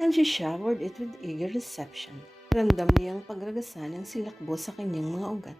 and she showered it with eager reception. Ramdam niyang pagragasan ng silakbo sa kanyang mga ugat.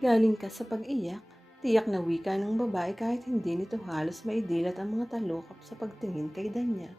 Galing ka sa pag-iyak, tiyak na wika ng babae kahit hindi nito halos maidilat ang mga talukap sa pagtingin kay Daniel.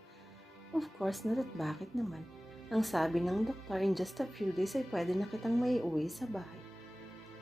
Of course, not at bakit naman. Ang sabi ng doktor, in just a few days ay pwede na kitang maiuwi sa bahay.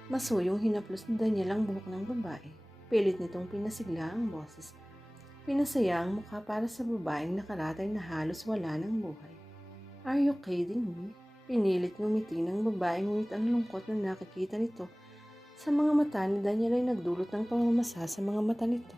Masuyong hinaplos ni Daniel ang buhok ng babae. Pilit nitong pinasigla ang boses. Pinasaya ang mukha para sa babaeng nakaratay na halos wala ng buhay. Are you kidding me? Pinilit ngumiti ng babae ngunit ang lungkot na nakikita nito sa mga mata ni Daniel ay nagdulot ng pamamasa sa mga mata nito.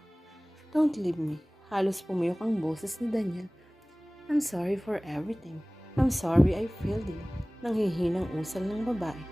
Don't leave me. Halos pumiyok ang boses ni Daniel. I'm sorry for everything. I'm sorry I failed you. Nanghihinang usal ng babae.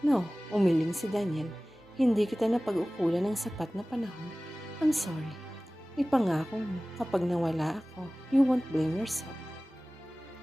No, umiling si Daniel. Hindi kita napag-ukulan ng sapat na panahon. I'm sorry. Ipangako mo, kapag nawala ako, you won't blame yourself.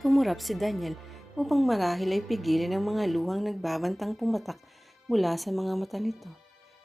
Kumurap si Daniel upang marahil ay pigilin ang mga luhang nagbabantang pumatak mula sa mga mata nito.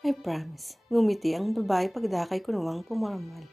I promise, ngumiti ang babae pagdakay kunuwang pumarmal.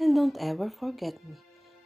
And don't ever forget me.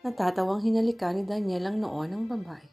Natatawang hinalika ni Daniel ang noo ng babae.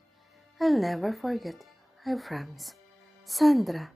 I'll never forget you. I promise. Sandra,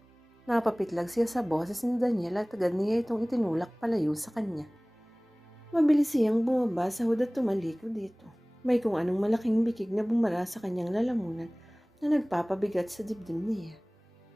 napapitlag siya sa boses ni Daniel at agad niya itong itinulak palayo sa kanya. Mabilis siyang bumaba sa hood at tumalikod dito. May kung anong malaking bikig na bumara sa kanyang lalamunan na nagpapabigat sa dibdib niya.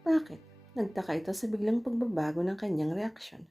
Bakit? Nagtaka ito sa biglang pagbabago ng kanyang reaksyon.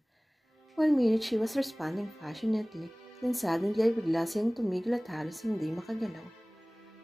One minute she was responding passionately, then suddenly ay bigla siyang tumigil at halos hindi makagalaw.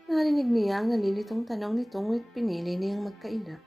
Narinig niya ang nalilitong tanong nito ngunit pinili niyang magkaila.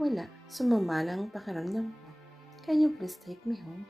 Wala, sumama lang ang pakiramdam ko. Can you please take me home?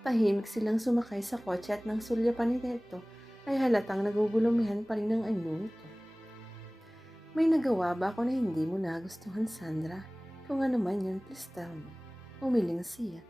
Tahimik silang sumakay sa kotse at nang sulyapan ni Teto ay halatang nagugulumihan pa rin ang anyo nito. May nagawa ba ako na hindi mo nagustuhan, Sandra? Kung ano man yun, please tell me. Umiling siya.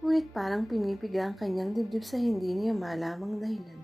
Ngunit parang pinipiga ang kanyang dibdib sa hindi niya malamang dahilan.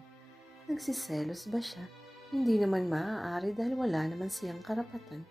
Nagsiselos ba siya? Hindi naman maaari dahil wala naman siyang karapatan.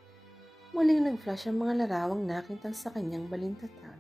Muling nag-flash ang mga larawang nakita sa kanyang balintatan.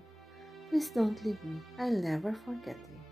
Please don't leave me. I'll never forget you.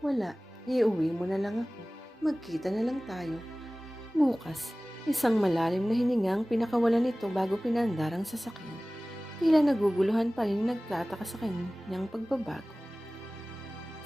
Wala. Iuwi mo na lang ako. Magkita na lang tayo. Bukas, isang malalim na hininga ang pinakawalan nito bago pinandar ang sasakyan. Tila naguguluhan pa rin nagtataka sa kanyang pagbabago.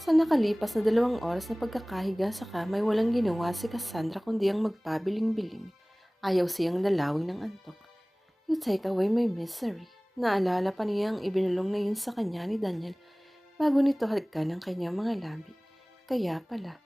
Sa nakalipas na dalawang oras na pagkakahiga sa kamay, walang ginawa si Cassandra kundi ang magpabiling-biling. Ayaw siyang dalawin ng antok. You take away my misery. Naalala pa niya ang ibinulong na yun sa kanya ni Daniel bago nito hagkan ng kanyang mga labi. Kaya pala,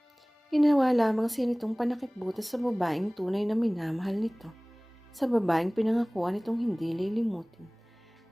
ginawa lamang siya nitong panakipbutas sa babaeng tunay na minamahal nito. Sa babaeng pinangakuan nitong hindi lilimutin.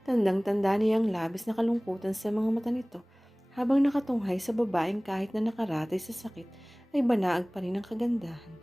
Tandang-tanda niya ang labis na kalungkutan sa mga mata nito habang nakatunghay sa babaeng kahit na nakaratay sa sakit ay banaag pa rin ang kagandahan.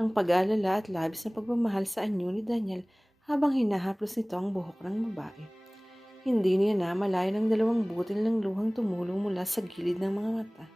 Ang pag-aalala at labis na pagmamahal sa anyo ni Daniel habang hinahaplos nito ang buhok ng babae. Hindi niya na malaya ng dalawang butil ng luhang tumulong mula sa gilid ng mga mata.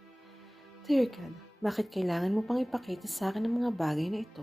Dear God, bakit kailangan mo pang ipakita sa akin ang mga bagay na ito,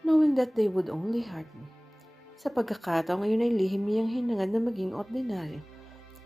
knowing that they would only hurt me? Sa pagkakataong ngayon ay lihim niyang hinangad na maging ordinaryo,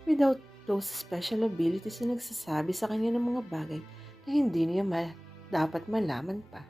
without those special abilities na nagsasabi sa kanya ng mga bagay na hindi niya ma- dapat malaman pa.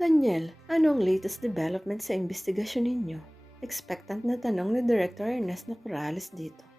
Daniel, ano ang latest development sa investigasyon ninyo? Expectant na tanong ni Director Ernesto Corrales dito.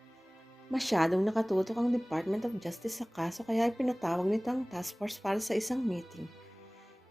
Masyadong nakatutok ang Department of Justice sa kaso kaya ipinatawag nito ang task force para sa isang meeting.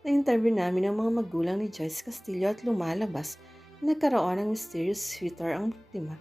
Na-interview namin ang mga magulang ni Joyce Castillo at lumalabas na nagkaroon ng mysterious sweeter ang biktima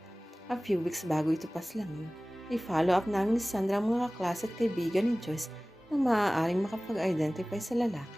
a few weeks bago ito paslangin. I-follow up namin ni Sandra ang mga kaklase at kaibigan ni Joyce na maaaring makapag-identify sa lalaki.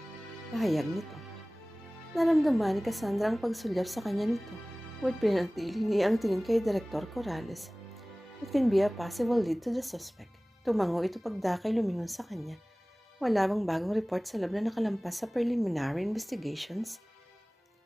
Pahayag nito. Naramdaman ni Cassandra ang pagsulyap sa kanya nito. Huwag pinatili niya ang tingin kay Director Corrales. It can be a possible lead to the suspect. Tumango ito pagdakay lumingon sa kanya. Wala bang bagong report sa lab na nakalampas sa preliminary investigations?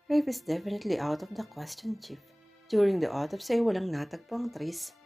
Rape is definitely out of the question, Chief. During the autopsy ay walang natagpo ang trace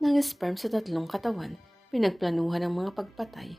ng sperm sa tatlong katawan. Pinagplanuhan ang mga pagpatay.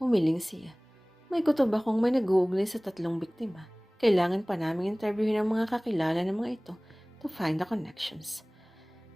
Umiling siya. May kutob akong may nag-uugnay sa tatlong biktima. Kailangan pa naming interviewin ang mga kakilala ng mga ito to find the connections.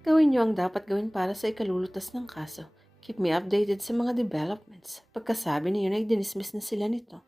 Gawin niyo ang dapat gawin para sa ikalulutas ng kaso. Keep me updated sa mga developments. Pagkasabi niyo na i-dismiss na sila nito.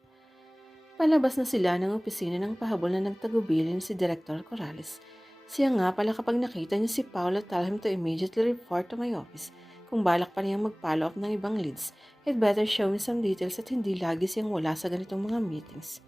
Palabas na sila ng opisina ng pahabol na nagtagubilin si Director Corrales. Siya nga pala kapag nakita niya si Paula tell him to immediately report to my office. Kung balak pa niyang mag-follow up ng ibang leads, it better show me some details at hindi lagi siyang wala sa ganitong mga meetings.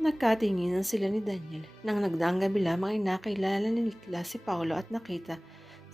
Nagkatinginan sila ni Daniel nang nagdaang gabi lamang ay nakilala ni Nikla si Paolo at nakita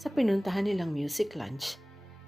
sa pinuntahan nilang music lunch.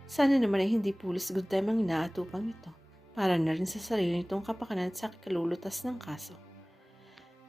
Sana naman ay hindi pulis good time ang inaatupang ito para na rin sa sarili nitong kapakanan sa kalulutas ng kaso.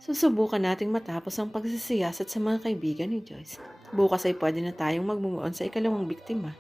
Susubukan nating matapos ang pagsisiyasat sa mga kaibigan ni Joyce. Bukas ay pwede na tayong magmumuon sa ikalawang biktima.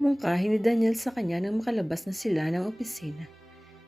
Mungkahi ni Daniel sa kanya nang makalabas na sila ng opisina.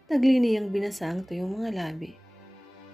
Taglini ang binasa ang tuyong mga labi.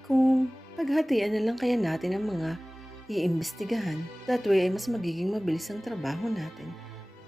Kung paghatian na lang kaya natin ang mga iimbestigahan, that way ay mas magiging mabilis ang trabaho natin.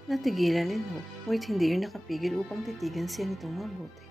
Natigilan ni Hope, ngunit hindi yun nakapigil upang titigan siya nitong mabuti.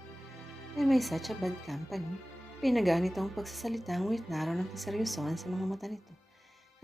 Ay may such a bad company. Pinagaan ang pagsasalita ngunit naroon ang kaseryosohan sa mga mata nito.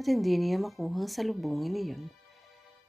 At hindi niya makuhang salubungin niyon.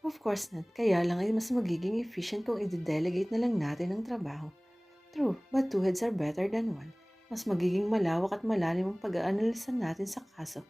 Of course not, kaya lang ay mas magiging efficient kung i-delegate na lang natin ang trabaho. True, but two heads are better than one. Mas magiging malawak at malalim ang pag-aanalisa natin sa kaso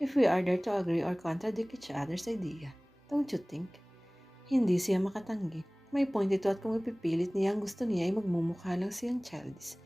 if we are there to agree or contradict each other's idea. Don't you think? Hindi siya makatanggi. May point ito at kung ipipilit niya ang gusto niya ay magmumukha lang siyang childish.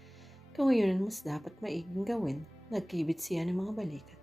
Kung ang mas dapat maiging gawin, nagkibit siya ng mga balikat.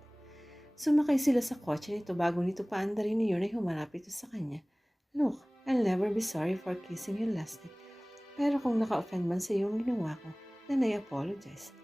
Sumakay sila sa kotse nito bago nito paandarin niyon ay humarap ito sa kanya. Look, I'll never be sorry for kissing you last night. Pero kung naka-offend man sa iyong ginawa ko, then I apologize.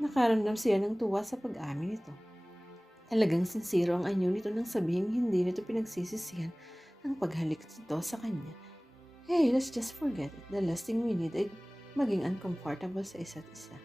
Nakaramdam siya ng tuwa sa pag-amin nito. Talagang sincero ang anyo nito nang sabihin hindi nito pinagsisisihan ang paghalik nito sa kanya. Hey, let's just forget it. The last thing we need ay maging uncomfortable sa isa't isa.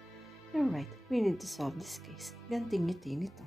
You're right, we need to solve this case. Ganting ngiti nito.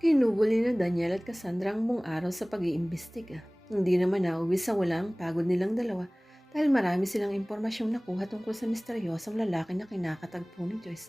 Kinugol na Daniel at Cassandra ang buong araw sa pag-iimbestiga. Hindi naman nauwi sa walang pagod nilang dalawa dahil marami silang impormasyong nakuha tungkol sa misteryosong lalaki na kinakatagpo ni Joyce.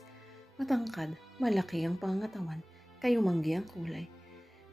Matangkad, malaki ang pangangatawan, kayumanggi ang kulay.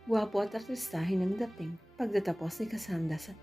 Guwapo at artistahin ang dating pagdatapos ni Cassandra sa,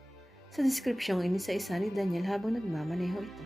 sa deskripsyong inisa-isa ni Daniel habang nagmamaneho ito.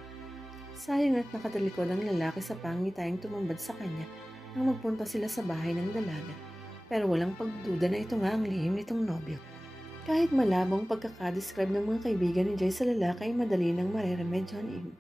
Sayang at nakatalikod ang lalaki sa pangitayang tumambad sa kanya nang magpunta sila sa bahay ng dalaga. Pero walang pagduda na ito nga ang lihim nitong nobyo. Kahit malabong pagkakadescribe ng mga kaibigan ni Joy sa lalaki ay madali nang mareremedyohan iyon.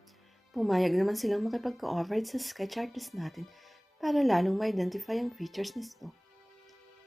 Pumayag naman silang makipag-cooperate sa sketch artist natin para lalong ma-identify ang features nito.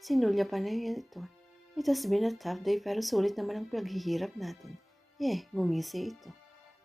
Sinulya pa na ito. It has been a tough day pero sulit naman ang paghihirap natin. Eh, gumisi ito.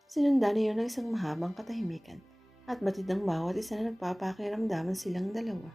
Sinundan niyo ng isang mahabang katahimikan at batid ng bawat isa na nagpapakiramdaman silang dalawa.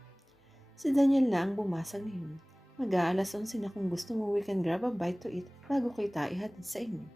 Si Daniel na ang bumasag niyon. Mag-aalas 11 na kung gusto mo we can grab a bite to eat bago kita ihatid sa inyo.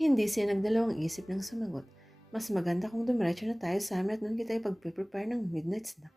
Hindi siya nagdalawang isip ng sumagot. Mas maganda kung dumiretso na tayo sa amin at nun kita ipag-prepare ng midnight snack.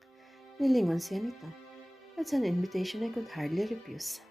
Nilingon siya nito. That's an invitation I could hardly refuse.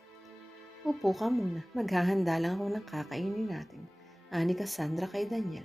Upo ka muna. Maghahanda lang ako ng kakainin natin. Ani Cassandra kay Daniel.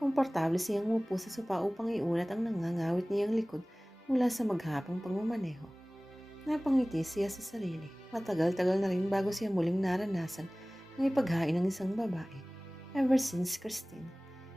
Komportable siyang umupo sa sopa upang iunat ang nangangawit niyang likod mula sa maghapong pagmamaneho. Napangiti siya sa sarili. Matagal-tagal na rin bago siya muling naranasan ang ipaghain ng isang babae. Ever since Christine.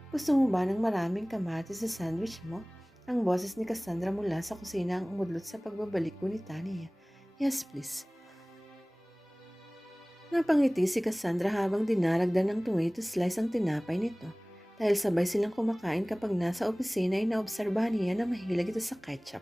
Gusto mo ba ng maraming kamatis sa sandwich mo? Ang boses ni Cassandra mula sa kusina ang umudlot sa pagbabalik gunita niya. Yes, please. Napangiti si Cassandra habang dinaragdan ng tomato slice ang tinapay nito. Dahil sabay silang kumakain kapag nasa opisina ay naobserbahan niya na mahilig ito sa ketchup.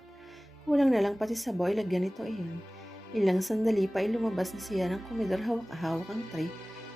Kulang na lang pati sa boy lagyan nito iyon. Ilang sandali pa ay lumabas na siya ng komedor hawak-hawak ang tray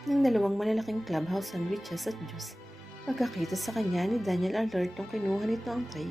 ng dalawang malalaking clubhouse sandwiches at juice. Pagkakita sa kanya ni Daniel alert nung kinuha nito ang tray.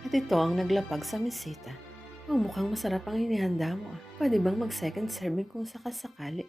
At ito ang naglapag sa mesita. Oh, mukhang masarap ang inihanda mo ah. Pwede bang mag second serving kung sakasakali?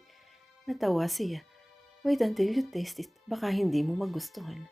Natawa siya. Wait until you taste it. Baka hindi mo magustuhan.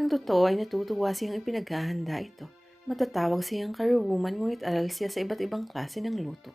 Ang totoo ay natutuwa siyang ipinaghahanda ito. Matatawag siyang career woman ngunit aral siya sa iba't ibang klase ng luto.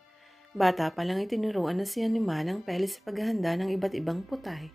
Bata pa lang ay tinuruan na siya ni Manang Pele sa paghahanda ng iba't ibang putahe.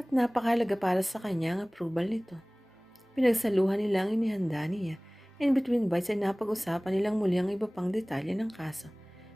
At napakalaga para sa kanya ang approval nito. Pinagsaluhan nila ang inihanda niya. In between bites ay napag-usapan nilang muli ang iba pang detalye ng kaso.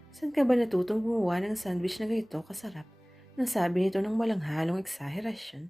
Saan ka ba natutong gumawa ng sandwich na ganito kasarap? Nasabi nito ng walang halong eksaherasyon.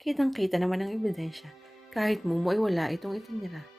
Kitang-kita naman ang ebidensya. Kahit mumo ay wala itong itinira.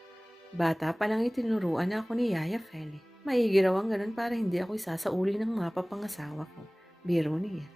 Bata pa lang itinuruan na ako ni Yaya Feli. Maigi raw ang ganun para hindi ako isasauli ng mapapangasawa ko. Biro niya.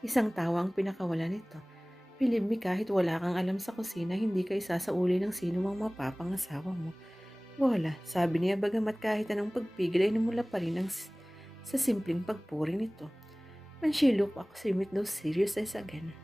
Isang tawa ang pinakawala nito. Believe me, kahit wala kang alam sa kusina, hindi ka isasauli ng sino mang mapapangasawa mo. Wala, sabi niya bagamat kahit anong pagpigil ay namula pa rin ang sa simpleng pagpuri nito. When she looked ako si with those serious eyes again.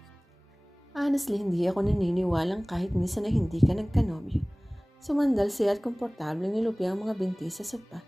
Honestly, hindi ako naniniwalang kahit minsan na hindi ka nagkanobyo. Sumandal siya at komportable nilupi ang mga binti sa sopa.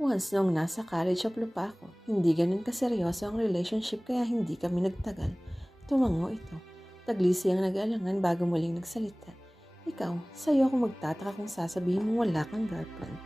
Once noong nasa college of lupa ako, hindi ganun kaseryoso ang relationship kaya hindi kami nagtagal. Tumango ito. Taglisi ang nag-aalangan bago muling nagsalita. Ikaw, sa'yo ako magtataka kung sasabihin mo wala kang girlfriend.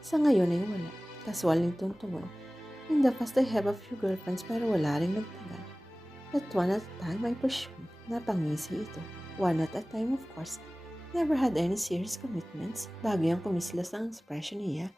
Sa ngayon ay wala. Kaswal nitong tugon. In the past, I have a few girlfriends pero wala rin nagtagal. At one at a time, I presume. Napangisi ito. One at a time, of course. Never had any serious commitments. Bago yung kumislas ang expression niya.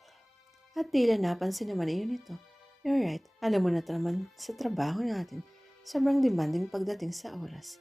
At tila napansin naman iyon ito. You're right. Alam mo na naman sa trabaho natin. Sobrang demanding pagdating sa oras.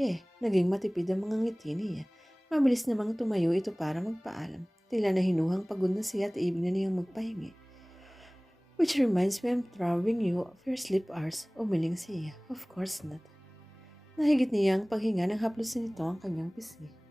Yeah, naging matipid ang mga ngiti niya. Mabilis namang tumayo ito para magpaalam. Tila na hinuhang pagod na siya at ibig na niyang magpahingi. Which reminds me I'm robbing you of your sleep hours. Umiling siya. Of course not. Nahigit niya ang paghinga ng haplos nito ang kanyang pisngi.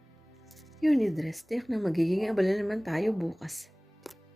Yun ni Dress, tiyak na magiging abala naman tayo bukas.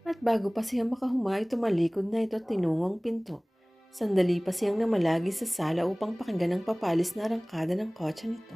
At bago pa siya makahumay, tumalikod na ito at tinungong pinto. Sandali pa siyang namalagi sa sala upang pakinggan ang papalis na arangkada ng kotse nito.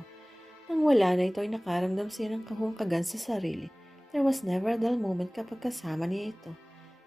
Nang wala na ito ay nakaramdam siya ng kahungkagan sa sarili. There was never a dull moment kapag kasama niya ito.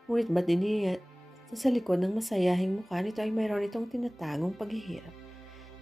Ngunit ba't din niya sa likod ng masayahing mukha nito ay mayroon itong tinatagong paghihirap.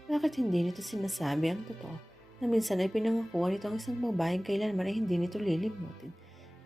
Bakit hindi nito sinasabi ang totoo na minsan ay pinangakuha nito ang isang babaeng kailanman ay hindi nito lilimutin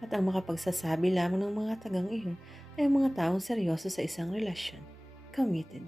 at ang makapagsasabi lamang ng mga tagang iyon ay mga taong seryoso sa isang relasyon. Committed.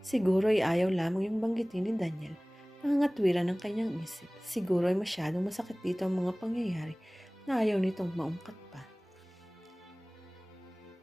Siguro ay ayaw lamang yung banggitin ni Daniel. Pangangatwiran ng kanyang isip. Siguro ay masyadong masakit dito ang mga pangyayari na ayaw nitong maungkat pa.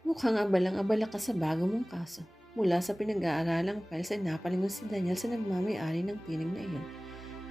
Mukhang abalang-abala ka sa bago mong kaso. Mula sa pinag-aaralang files ay napalingon si Daniel sa nagmamayari ng tinig na iyon.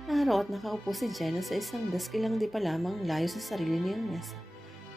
Naharap at nakaupo si Jenna sa isang desk ilang di pa lamang layo sa sarili niyang mesa.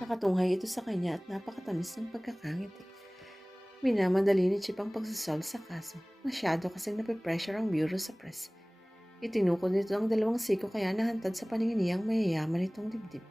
Nakatunghay ito sa kanya at napakatamis ng pagkakangiti. Minamadali ni Chip ang pagsasolve sa kaso. Masyado kasing nape-pressure ang bureau sa press. Itinukod nito ang dalawang siko kaya nahantad sa paningin niyang mayayaman nitong dibdib.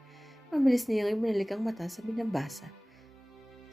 Mabilis niyang ibinalik ang mata sa binabasa.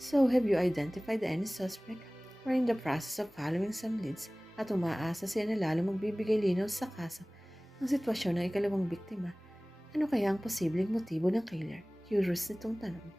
So, have you identified any suspect? We're in the process of following some leads at umaasa siya na lalo magbibigay linaw sa kaso ang sitwasyon ng ikalawang biktima. Ano kaya ang posibleng motibo ng killer? Curious nitong tanong.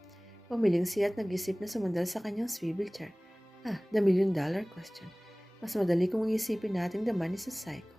Pumiling siya at nag-isip na sumandal sa kanyang swivel chair. Ah, the million dollar question. Mas madali kung iisipin natin the money sa psycho.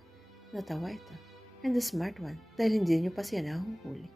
Natawa ito. And the smart one, dahil hindi niyo pa siya nahuhuli.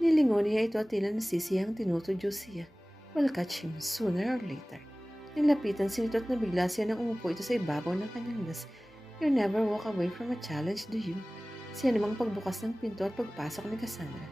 Nilingon niya ito at tila nasisiyang tinutudyo siya. We'll catch him sooner or later. Nilapitan si nito at nabigla siya nang umupo ito sa ibabaw ng kanyang desk. You never walk away from a challenge, do you? Siya namang pagbukas ng pinto at pagpasok ni Cassandra.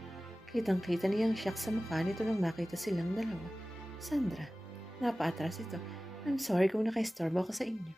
Kitang-kita niya ang shock sa mukha nito nang makita silang dalawa. Sandra, napaatras ito. I'm sorry kung nakaistorbo ako sa inyo.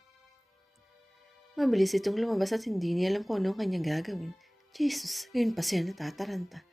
Mabilis itong lumabas at hindi niya alam kung ano ang kanya gagawin. Jesus, ngayon pa siya natataranta.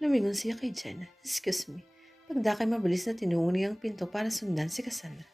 Lumingon siya kay Jenna. Excuse me. Pagdakay mabilis na tinungo niya ang pinto para sundan si Cassandra.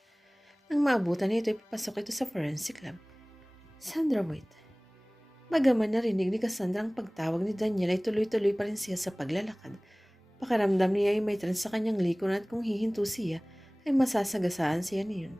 Nang maabutan niya ito, ipapasok ito sa forensic lab. Sandra, wait. Bagaman narinig ni Cassandra ang pagtawag ni Daniel ay tuloy-tuloy pa rin siya sa paglalakad. Pakaramdam niya ay may trans sa kanyang likuran at kung hihinto siya, ay masasagasaan siya niyon.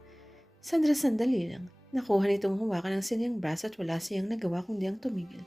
Sandra, sandali lang. Nakuha nitong hawakan ng siniyang braso at wala siyang nagawa kundi ang tumigil.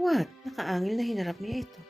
What? Nakaangil na hinarap niya ito.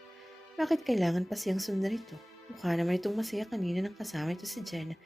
Bakit kailangan pa siyang sundan ito? Mukha naman itong masaya kanina nang kasama ito si Jenna.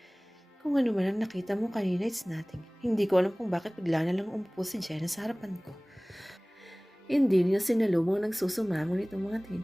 Kung ano man ang nakita mo kanina, it's nothing. Hindi ko alam kung bakit bigla na lang umupo si Jenna sa harapan ko. Hindi niya sinalubong nagsusumamo nitong mga tin.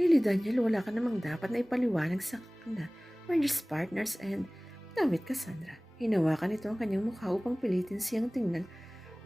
Really, Daniel, wala ka namang dapat na ipaliwanag sa kanila. We're just partners and... Damit ka, Sandra. Hinawakan nito ang kanyang mukha upang pilitin siyang tingnan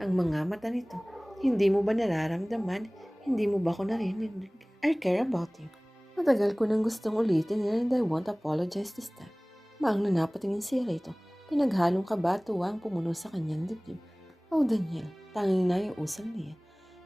ang mga mata nito. Hindi mo ba nararamdaman? Hindi mo ba ako narinig? I care about you. Matagal ko nang gustong ulitin and I won't apologize this time. Maang na napatingin siya rito. Pinaghalong kaba tuwa ang pumuno sa kanyang dibdib. Oh, Daniel, tanging na yung usang niya.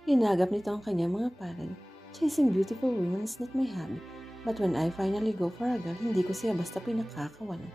Ginagap nito ang kanyang mga palad. Chasing beautiful women is not my hobby. But when I finally go for a girl, hindi ko siya basta pinakakawalan.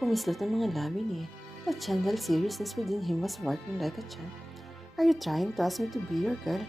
Kumislot ang mga labi niya. The gentle seriousness within him was working like a charm. Are you trying to ask me to be your girl?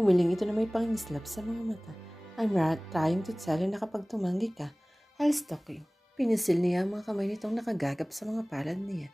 Umiling ito na may pangingislap sa mga mata. I'm trying to tell you na kapag tumanggi ka, I'll stalk you. Pinisil niya ang mga kamay nitong nakagagap sa mga palad niya.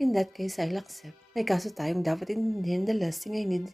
In that case, I'll accept. May kaso tayong dapat intindihin the last thing I need